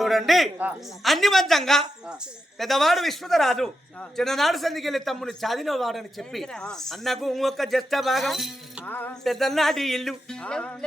చూడండి. అన్ని మంచంగా పెద్దవాడు విశ్వతరాజు చిన్ననాడు సందికెళ్ళి తమ్ముని చాదిన వాడని చెప్పి అన్నకు ఇంకొక జష్ట భాగం. పెద్దనాటి ఇల్లు.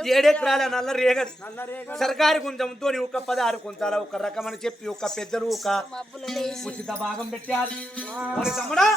ఏడెకరాల నల్ల రేగడు. సర్కారు కుంచంతో ఒక పదహారు కుంచాల ఒక రకం అని చెప్పి ఒక పెద్దలు ఒక ఉచిత భాగం పెట్టారు. తమ్ముడా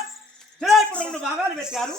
సరే, ఇప్పుడు రెండు భాగాలు పెట్టారు.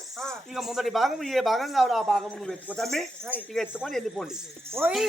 ఇక మొదటి భాగం ఏ భాగం కావాలో ఆ భాగం నువ్వు ఎత్తుకో తమ్మి. ఇక ఎత్తుకొని వెళ్ళిపోండి. పోయి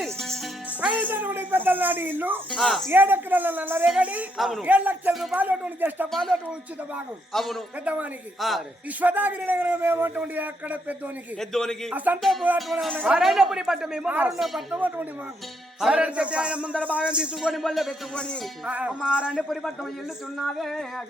ఐదనుడి పెద్దనాటి ఇల్లు. ఏడెకరాల నల్లరేగడి. ఏడు లక్షల రూపాయలు అటువంటి జస్ట్ పాలు ఉచిత భాగం. అవును. పెద్దవానికి. విశ్వదాగిరి నగరం ఏమటువంటి అక్కడ పెద్దోనికి? ఎద్దోనికి ఆరైనప్పుడు పట్టు మేము పట్టం అటువంటి మాకు. ముందర భాగం తీసుకొని మళ్ళీ పెట్టుకొని. అమ్మ ఆరండి పురి పట్టం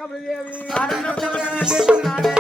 కబురుదేవి ఆరణ్యపురి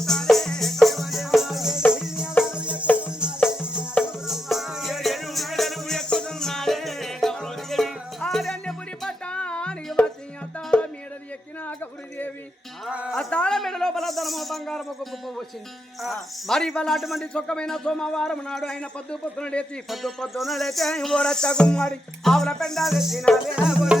మరి ఇవాళ అటువంటి సుఖమైన సోమవారం నాడు ఆయన పొద్దు పొద్దున లేచి పొద్దు పొద్దున లేచి ఓరచ్చ గుమ్మడి ఆవుల పెండాలి తినాలి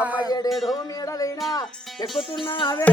అమ్మ ఏడేడు మేడలైనా ఎక్కుతున్నావే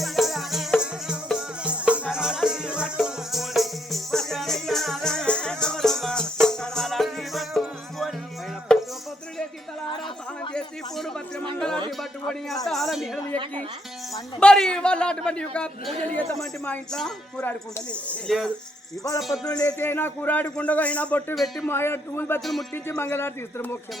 అటువంటి ఒక పూజలు చేద్దామంటే మా ఇంట్లో కూరాడుకుంటలేదు. లేదు. ఇవాళ పొద్దున లేచి అయినా కూరాడుకుండగా అయినా బొట్టు పెట్టి మా పూలు పత్రి ముట్టించి మంగళారతి ఇస్తారు ముఖ్యం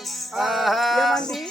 ఏమండి?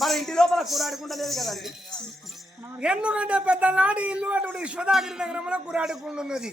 మన ఇంటి లోపల కూరాడుకుంటలేదు కదండి. ఎందుకంటే పెద్దనాటి ఇల్లు అటువంటి విశ్వదాగిరి నగరంలో కురాడుకుండా ఉన్నది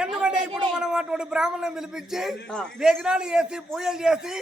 ఎందుకంటే ఇప్పుడు మనం అటువంటి బ్రాహ్మణులను పిలిపించి వేగినాలు చేసి పూజలు చేసి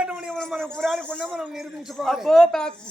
అటువంటి మనం కురాడకుండా మనం నిర్మించుకోవాలి.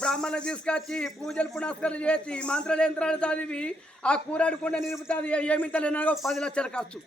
బ్రాహ్మణ తీసుకొచ్చి పూజలు పునస్కారం చేసి మంత్రాలు యంత్రాలు చదివి ఆ కూరాడుకుండా నిలుపుతుంది ఏమింతలేనో పది లక్షల ఖర్చు.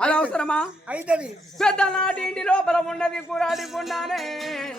అది అవసరమా అయితది పెద్ద నాటి ఇంటి లోపల ఉన్నది కూరాడికుండానే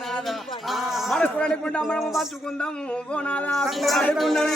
నాదా మన కూరాడికుండా మనము పంచుకుందాము ఓ నాదా కూరాడికుండానే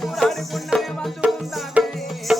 కూరాడికుండానే పంచుకుందామే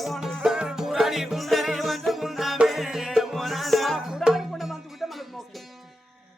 ఓ నాదా. కూరాడి గుండెని పంచుకుంటే మనకు మోక్షం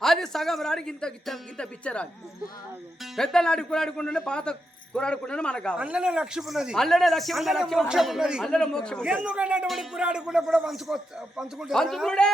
అది సగం రాడికి ఇంత ఇంత ఇంత పిచ్చరాడు పెద్ద నాటి కూరాడుకుండానే పాత కూరాడుకుండానే మనకు అల్లనే లక్ష్యం ఉన్నది. అల్లడే లక్ష్యం మోక్షం ఉన్నది. అల్లడే మోక్షం. ఎందుకంటే అటువంటి కురాడకుండా కూడా పంచుకో పంచుకుంటారు పంచుకునుడే.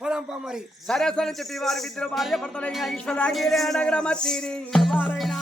పదంపా మరి. సరే సరే చెప్పి వారి విద్యుల భార్య భర్తలైన ఈశ్వరాగిరి నగరమ తీరి వారైనా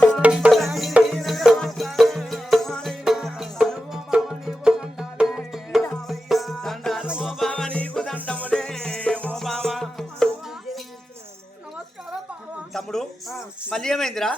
మళ్ళీ ఏమైందిరా.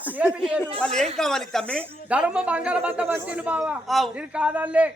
వాళ్ళు ఏం కావాలి తమ్మి? ధర్మ బంగారం అంతా వచ్చింది బావా. నేను కాదల్లే.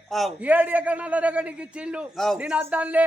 ఏడు ఎకరాల రెగడికి ఇచ్చిండు. ఆవు. నేను అద్దాన్లే.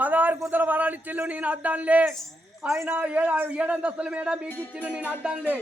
పదహారు కుదర వరాలు ఇచ్చిండు నేను అద్దాన్లే ఆయన ఏడు ఏడంతస్తుల మీద మీకు ఇచ్చిండు నేను అద్దాన్లే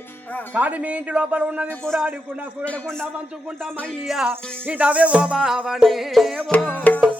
కానీ మీ ఇంటి లోపల ఉన్నది కూరాడుకుండా కూరడకుండా పంచుకుంటాం అయ్యా ఇటవే ఓ బావనే ఓ.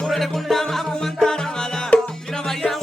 కూరడకుండా మాకు మంతారాల వినవయ్యా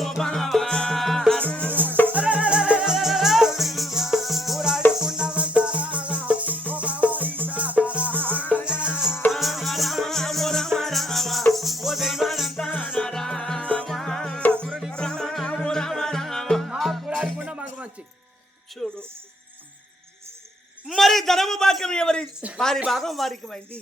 వారి భాగం వారికి అయింది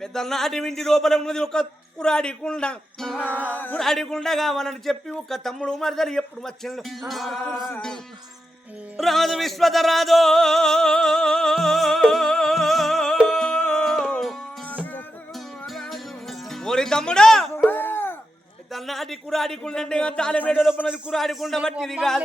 పెద్ద నాటి ఇంటి లోపల ఉన్నది ఒక కురాడి కుండ. కురాడి కుండ కావాలని చెప్పి ఒక తమ్ముడు మరదలు ఎప్పుడు వచ్చిండు. రాదు విశ్వత రాదు. ఓరి తమ్ముడా! పెద్దనాటి కురాడికుండండి తాళమేడ లోపలది కురాడికుండ వచ్చింది కాదు.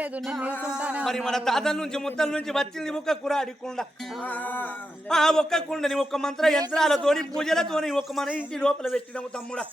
మరి మన తాతల నుంచి ముత్తల నుంచి వచ్చింది ఒక్క కురాడికుండ. ఆ ఒక్క కుండని ఒక్క మంత్ర యంత్రాలతోని పూజలతోని ఒక మన ఇంటి లోపల పెట్టినాము తమ్ముడా.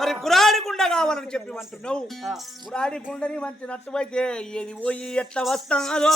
మరి కురాడి కుండ కావాలని చెప్పి అంటున్నావు. కురాడి కుండని వంచినట్టువైతే ఏది పోయి ఎట్లా వస్తాదో?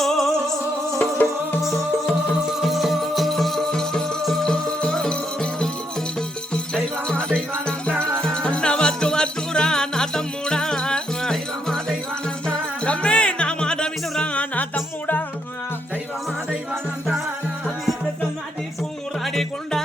కూరాడికుండా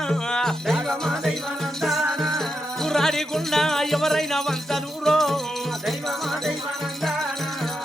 కూరాడికుండా ఎవరైనా వంచనురో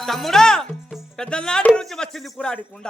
తమ్ముడా పెద్దనాటి నుంచి వచ్చింది కురాడి కుండ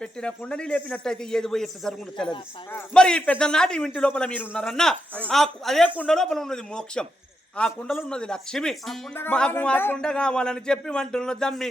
పెట్టిన కుండని లేపినట్టయితే ఏది పోయి ఎట్లా జరుగుతుందో తెలియదు మరి పెద్దనాటి ఇంటి లోపల మీరు ఉన్నారన్నా అదే కుండ లోపల ఉన్నది మోక్షం. ఆ కుండలో ఉన్నది లక్ష్మి. మాకు ఆ కుండ కావాలని చెప్పి వంటున్న దమ్మి.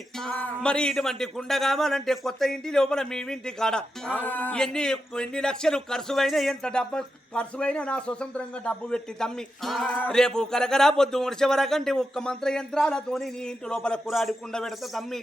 మరి ఇటువంటి కుండ కావాలంటే కొత్త ఇంటి లోపల మీ ఇంటి కాడ. ఎన్ని ఎన్ని లక్షలు ఖర్చు అయినా ఎంత డబ్బు ఖర్చు అయినా నా స్వతంత్రంగా డబ్బు పెట్టి తమ్మి రేపు కరకరా పొద్దు ముడిచే వరకంటే ఒక్క మంత్ర యంత్రాలతోని నీ ఇంటి లోపల కురాడి కుండ పెడతా తమ్మి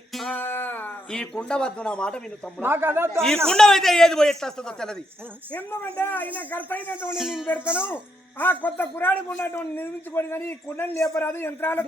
ఈ కుండ వద్దు నా మాట విను తమ్ముడు. ఈ కుండ అయితే ఏది పోయి ఎట్లా వస్తుందో తెలది. ఎందుకంటే ఆయన ఖర్చు అయినటువంటి నేను పెడతాను. ఆ కొత్త కురాడి ఉన్నటువంటి నిర్మించుకొని కానీ ఈ కుండని లేపరాదు యంత్రాలు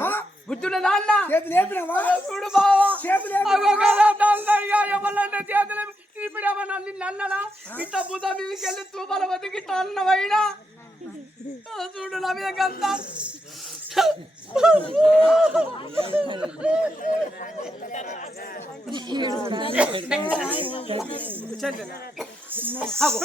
ఆ, గుర్తున్న నాన్న చేతి లేపినవా చూడు బావా చేతి లేపి అగో కదా దొంగయ్య, ఎవరంటే చేతులు ఇప్పుడు ఏమన్నా నిన్ను అన్నడా ఇట్ట బుధ మీదకి వెళ్ళి తూపాల బతికి ఇట్ట అన్నవైనా ఆ, చూడు నా మీద గంత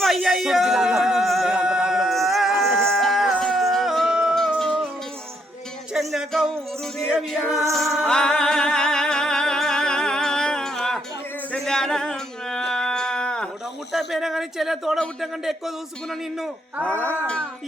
అయ్యయ్యో గౌరు పేర కానీ చెల్లె తోడ పుట్ట కంటే ఎక్కువ చూసుకున్నా నిన్ను.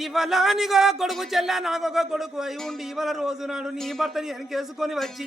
ఇవాళ నీకో కొడుకు చెల్లె నాకొక కొడుకు అయి ఉండి ఇవాళ రోజు నాడు నీ భర్తని వెనకేసుకొని వచ్చి.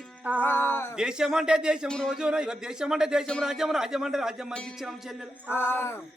దేశం అంటే దేశం రోజు దేశం అంటే దేశం రాజ్యం రాజ్యం అంటే రాజ్యం మంచి ఇచ్చినాం చెల్లెలు.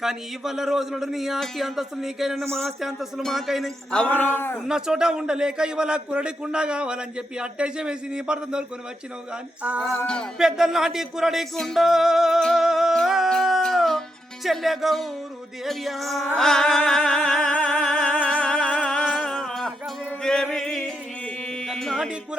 కానీ ఇవాళ రోజులు నీ ఆస్తి అంతస్తులు నీకైనా మా ఆస్తి అంతస్తులు మాకైనాయి ఉన్న చోట ఉండలేక ఇవాళ కురడికుండా కావాలని చెప్పి అట్టేసం వేసి నీ భర్త దొరుకుని వచ్చినావు కానీ. పెద్దల నాటి కురడికుండో చెల్లె గౌరు దేవ్యా.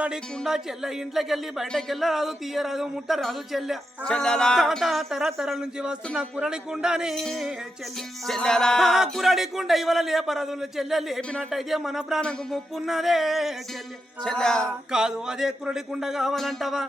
నాటి కురడి కుండా చెల్లె. ఇంట్లోకి వెళ్ళి బయటకి వెళ్ళరాదు తీయరాదు ముట్టరాదు చెల్లె. తాత తరతరాల నుంచి వస్తున్న కురడి కుండానే చెల్లె. కురడి కుండ ఇవాళ లేపరాదు చెల్లె. లేపినట్టయితే మన ప్రాణంకు ముప్పు ఉన్నదే చెల్లె. చెల్లె కాదు అదే కురడి కుండ కావాలంటావా?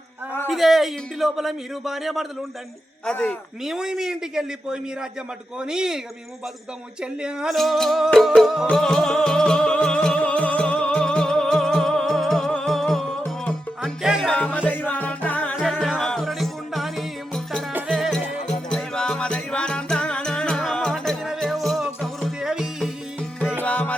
ఇదే ఇంటి లోపల మీరు భార్య భర్తలు ఉండండి. అదే. మేము మీ ఇంటికి వెళ్ళిపోయి మీ రాజ్యం పట్టుకొని ఇక మేము బతుకుతాము చెల్లెలో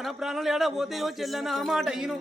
మన ప్రాణాలు ఏడా పోతాయో చెల్లెన్న ఆ మాట ఈను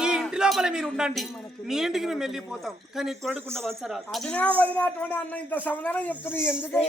ఈ ఇంటి లోపల మీరు ఉండండి. మీ ఇంటికి మేము వెళ్ళిపోతాం. కానీ కొడుకుండా కుండ అదినా వదినటువంటి అన్న ఇంత సమాధానం చెప్తున్నారు ఎందుకే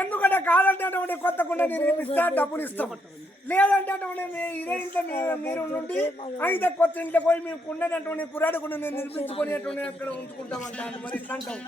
ఎందుకంటే కాదంటే అటువంటి కొత్త కుండ నిర్మిస్తా డబ్బులు ఇస్తాం. లేదంటే అటువంటి మీ- ఇదే ఇంట్లో మీరు మీరు నుండి అయితే కొత్త ఇంట్లో పోయి మేము కుండని అటువంటి కురాడు కుండ మేము నిర్మించుకొని అటువంటి అక్కడ ఉంచుకుంటాం మరి అంటాం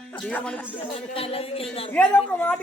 ఏదో ఒక మాట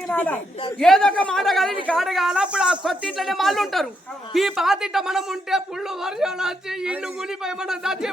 ఏదో ఒక మాట కానీ నీకు ఆడగాల అప్పుడు ఆ కొత్త ఇంట్లోనే వాళ్ళు ఉంటారు. ఈ పాత ఇంట మనం ఉంటే పుళ్ళు వర్షాలు వచ్చి ఇల్లు కూలిపోయి మనం దచ్చి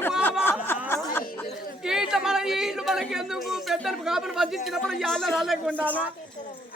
ఇంట్లో మన ఇల్లు మనకి ఎందుకు పెద్దలు కాపులు బతిచ్చినప్పుడు యాళ్ళ రాలేక ఉండాలా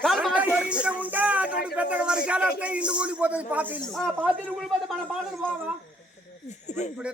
కానీ మా ఈ ఇంట్లో ఉంటే అటువంటి పెద్దగా వర్షాలు వస్తే ఇల్లు కూలిపోతుంది పాత ఇల్లు ఆ పాత ఇల్లు కూలిపోతే మన పాటలు పోవా ఇప్పుడు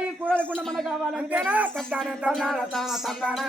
ఈ కూరలు మనం కావాలంటే అంతేనా తద్దాన తన్నాన తాన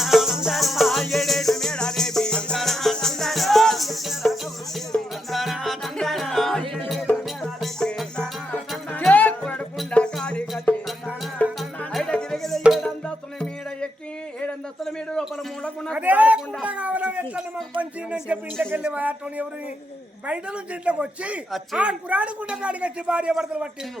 బయట నుంచి ఇంట్లోకి వచ్చి ఆ కురాడి కుండ కాడికి వచ్చి భార్య భర్తలు పట్టిండ్రు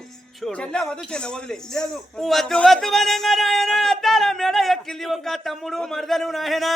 చెల్లె వద్దు చెల్లె వదిలే. లేదు. వద్దు వద్దు వనంగా నాయన అద్దాల మేడ ఎక్కింది ఒక తమ్ముడు మరదలు నాయన.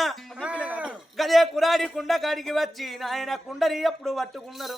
కదే కురాడి కుండ కాడికి వచ్చి నాయన కుండని ఎప్పుడు పట్టుకున్నారు?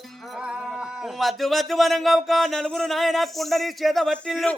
వద్దు వద్దు వనంగా ఒక నలుగురు నాయన కుండని చేత పట్టిల్లు.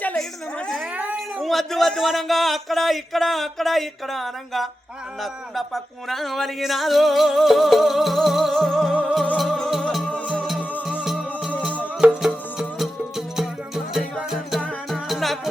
వద్దు వద్దు వనంగా అక్కడ ఇక్కడ అక్కడ ఇక్కడ అనంగా. నా కుండ పక్కున వలిగినాదో.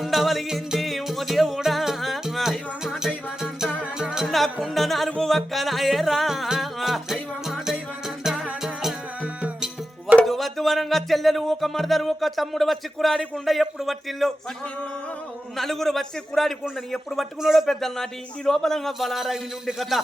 నా కుండ వలిగింది ఓ దేవుడా. నా కుండ నాలుగు వక్కలాయరా సమానంగా చెల్లెలు ఒక మరదలు ఒక తమ్ముడు వచ్చి కురాడి కుండ ఎప్పుడు పట్టిల్లు? నలుగురు వచ్చి కురాడి కుండని ఎప్పుడు పట్టుకున్నాడో పెద్దలు నాటి ఇంటి లోపల బలారా నుండి కథ.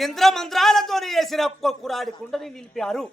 యంత్ర మంత్రాలతో చేసిన ఒక్క కురాడి కుండని నిలిపారు.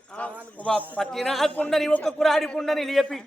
పట్టిన కుండని ఒక్క కురాడి కుండని లేపి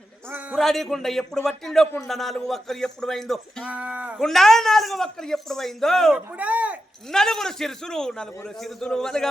కురాడి కుండ ఎప్పుడు పట్టిండో కుండ నాలుగు ఒక్కరు ఎప్పుడు అయిందో కుండ నాలుగు ఒక్కలు ఎప్పుడు అయిందో నలుగురు సిరుసులు నలుగురు సిరుసులు వలగా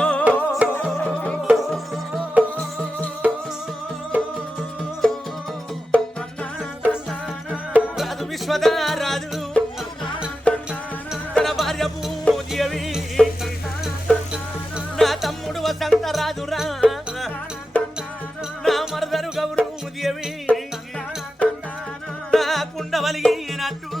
వలిగినట్టు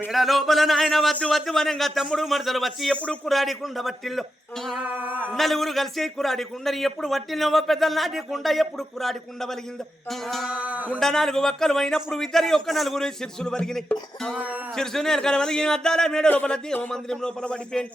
మేడ లోపల నాయన వద్దు వద్దు వనంగా తమ్ముడు మరదలు వచ్చి ఎప్పుడు కురాడి కుండ బట్టిల్లో నలుగురు కలిసి కురాడి కుండని ఎప్పుడు వట్టినవో పెద్దలు నాటి కుండ ఎప్పుడు కురాడి కుండ వలిగిందో. కుండ నాలుగు ఒక్కలు అయినప్పుడు ఇద్దరి ఒక్క నలుగురు శిరసులు వలిగినాయి. శిరసు నేలకల వలిగి అద్దాల మేడ లోపల దేవ మందిరం లోపల పడిపోయింది.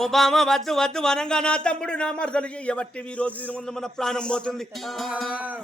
ఓ బామ వద్దు వద్దు వనంగా నా తమ్ముడు నా మరదలు చేయబట్టి ఈ రోజు ముందు మన ప్రాణం పోతుంది.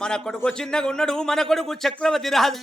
మన కొడుకు చిన్నగా ఉన్నాడు మన కొడుకు చక్రవర్తి రాదు.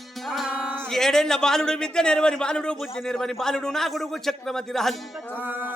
ఏడేళ్ళ బాలుడు విద్య నెరవని బాలుడు బుద్ధి నెరవని బాలుడు నా కొడుకు చక్రవర్తి రాజు.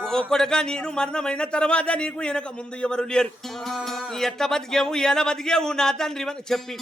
ఓ కొడుక నేను మరణమైన తర్వాత నీకు వెనక ముందు ఎవరు లేరు. నీ ఎట్ట బతికేవు ఎలా బతికేవు నా తండ్రి అని చెప్పి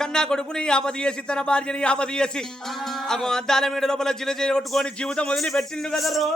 కన్నా కొడుకుని ఆపది చేసి తన భార్యని ఆపది చేసి అగో అద్దాల మీద లోపల జిల చేయగొట్టుకొని జీవితం వదిలిపెట్టిండు కదా రో.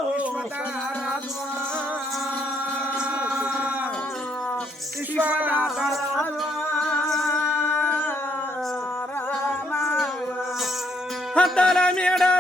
అద్దాల మేడలో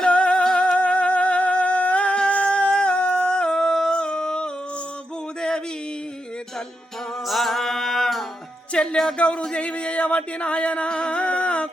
చెల్లె గౌరు జైవి చేయబట్టి నాయన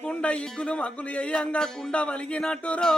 కుండ ఇగ్గులు మగ్గులు ఎయ్యంగా కుండ వలిగినట్టు రో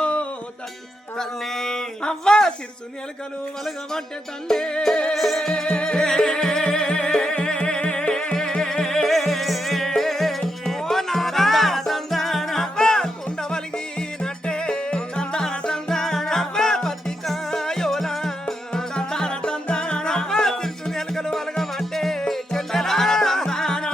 తల్లి తల్లి. అవ్వా సిరుసు నెలకలు వలగబట్టే తల్లి.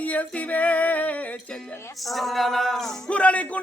Happy Year's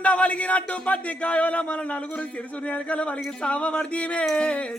కుండ వలిగినట్టు పత్తి కాయోల మన నలుగురు సిరుసు నేరకలు వలిగి సావబడివే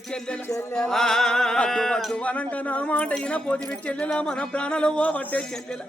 చెల్లెల నా మాట ఈయన పోతివి చెల్లెల మన ప్రాణాలు ఓ పట్టే చెల్లెల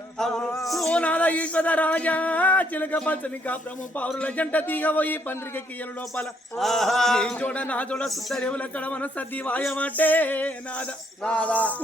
నాద ఈశ్వర రాజా చిలక పచ్చని కాపురము పౌరుల జంట తీగబోయి పందిరిక కియ్యల లోపల. చూడ నా చూడ సుత్తరేవుల కడ మన సద్ది వాయమంటే నాద.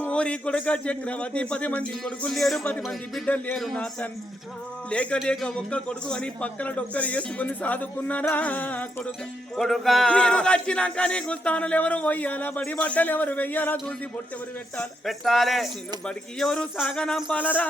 ఊరి కొడుక చక్రవర్తి పది మంది కొడుకులు లేరు పది మంది బిడ్డలు లేరు నా తండ్రి లేక లేక ఒక్క కొడుకు అని పక్కన డొక్కలు వేసుకుని సాదుకున్నారా? కొడుక. వచ్చినాక నీకు స్థానాలు ఎవరు వెయ్యాలా బడి బట్టలు ఎవరు వెయ్యాలా? దూసి బొట్టు ఎవరు పెట్టాలా? పెట్టాలి. నిన్ను బడికి ఎవరు సాగనంపాలరా?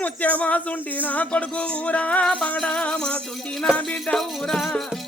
ముత్య మాసుంటి నా కొడుకు ఊరా? పగడా మాసుంటి నా బిడ్డ ఊరా?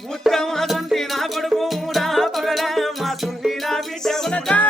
ముత్యమాసుంటి నా కొడుకు ఊరా? పగల మాసుంటి నా బిడ్డ ముత్య మాసుంటి ఊరా?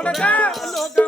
కొడక